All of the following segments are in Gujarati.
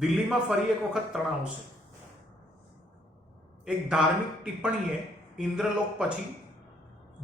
દિલ્હીમાં ફરી એક વખત તણાવ છે એક ધાર્મિક ટિપ્પણીએ ઇન્દ્રલોક પછી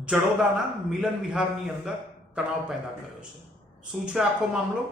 જડોદાના મિલન વિહારની અંદર તણાવ પેદા કર્યો છે. શું છે આખો મામલો?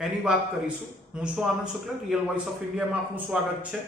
એની વાત કરીશું. હું છું Anand Shukla real voice of ઇન્ડિયામાં આપનું સ્વાગત છે.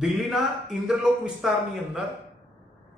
દિલ્હીના ઇન્દ્રલોક વિસ્તારની અંદર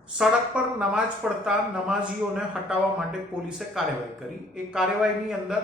સડક પર નમાજ પડતા નમાજીઓને હટાવવા માટે પોલીસે કાર્યવાહી કરી. એ કાર્યવાહીની અંદર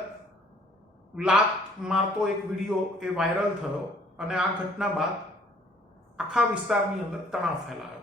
લાત મારતો એક વીડિયો એ વાયરલ થયો અને આ ઘટના બાદ આખા વિસ્તારની અંદર તણાવ ફેલાયો.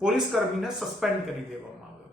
પોલીસ કર્મીને સસ્પેન્ડ કરી દેવામાં આવ્યો.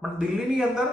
પણ દિલ્હીની અંદર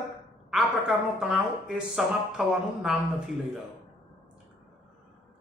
આ પ્રકારનો તણાવ એ સમાપ્ત થવાનું નામ નથી લઈ રહ્યો.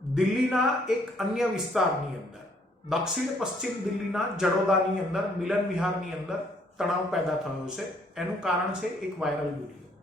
દિલ્હીના એક અન્ય વિસ્તારની અંદર, દક્ષિણ પશ્ચિમ દિલ્હીના જડોદાની અંદર, મિલન વિહારની અંદર તણાવ પેદા થયો છે. એનું કારણ છે એક વાયરલ વીડિયો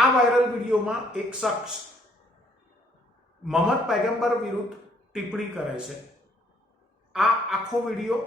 આ વાયરલ વિડીયોમાં એક શખ્સ મોહમ્મદ પૈગંબર વિરુદ્ધ ટિપ્પણી કરે છે. આ આખો વીડિયો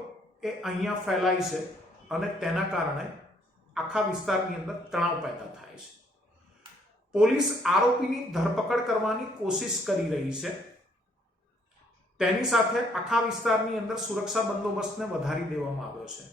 એ અહીંયા ફેલાય છે અને તેના કારણે આખા વિસ્તારની અંદર તણાવ પેદા થાય છે. પોલીસ આરોપીની ધરપકડ કરવાની કોશિશ કરી રહી છે. તેની સાથે આખા વિસ્તારની અંદર સુરક્ષા બંદોબસ્તને વધારી દેવામાં આવ્યો છે.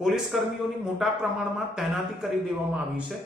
પોલીસ કર્મીઓની મોટા પ્રમાણમાં તૈનાતી કરી દેવામાં આવી છે.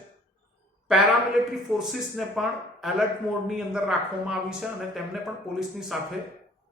પેરામિલિટરી ફોર્સિસને પણ એલર્ટ મોડની અંદર રાખવામાં આવી છે અને તેમને પણ પોલીસની સાથે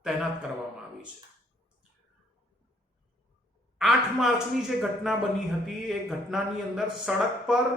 તૈનાત કરવામાં આવી છે. આઠ માર્ચની જે ઘટના બની હતી, એ ઘટનાની અંદર સડક પર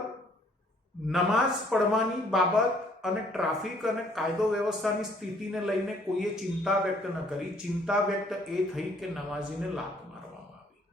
નમાઝ પડવાની બાબત અને ટ્રાફિક અને કાયદો વ્યવસ્થાની સ્થિતિને લઈને કોઈએ ચિંતા વ્યક્ત ન કરી. ચિંતા વ્યક્ત એ થઈ કે નમાઝીને લાત મારવામાં આવી.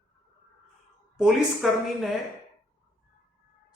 પોલીસ કર્મીને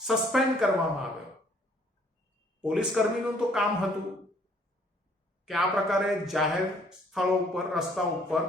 સસ્પેન્ડ કરવામાં આવ્યો. પોલીસ કર્મીનું તો કામ હતું કે આ પ્રકારે જાહેર સ્થળો ઉપર રસ્તા ઉપર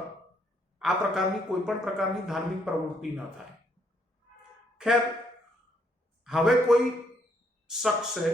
આ પ્રકારની કોઈ પણ પ્રકારની ધાર્મિક પ્રવૃત્તિ ન થાય ખેર હવે કોઈ શખ્સે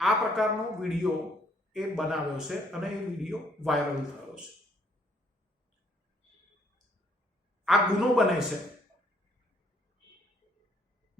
આ પ્રકારનો વીડિયો એ બનાવ્યો છે અને એ વીડિયો વાયરલ થયો છે. આ ગુનો બને છે.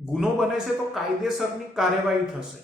ગુનો બને છે તો કાયદેસરની કાર્યવાહી થશે.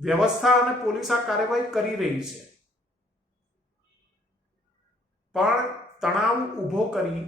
વ્યવસ્થા અને પોલીસ આ કાર્યવાહી કરી રહી છે. પણ તણાવ ઊભો કરી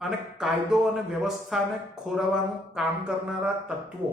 અને કાયદો અને વ્યવસ્થાને ખોરવાનું કામ કરનારા તત્વો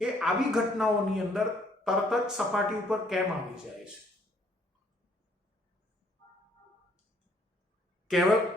એ આવી ઘટનાઓની અંદર તરત જ સપાટી ઉપર કેમ આવી જાય છે?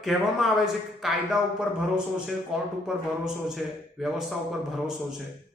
કહેવામાં આવે છે કે કાયદા ઉપર ભરોસો છે, કોર્ટ ઉપર ભરોસો છે, વ્યવસ્થા ઉપર ભરોસો છે.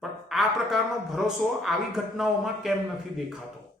પણ આ પ્રકારનો ભરોસો આવી ઘટનાઓમાં કેમ નથી દેખાતો?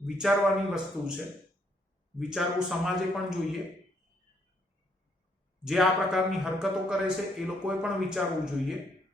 વિચારવાની વસ્તુ છે. વિચારવું સમાજે પણ જોઈએ. જે આ પ્રકારની હરકતો કરે છે, એ લોકોએ પણ વિચારવું જોઈએ.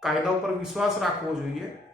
કાયદા ઉપર વિશ્વાસ રાખવો જોઈએ.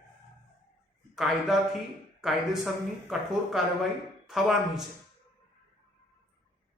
કાયદાથી, કાયદેસરની કઠોર કાર્યવાહી થવાની છે.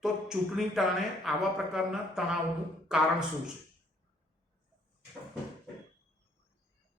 તો ચૂંટણી ટાણે આવા પ્રકારના તણાવનું કારણ શું છે?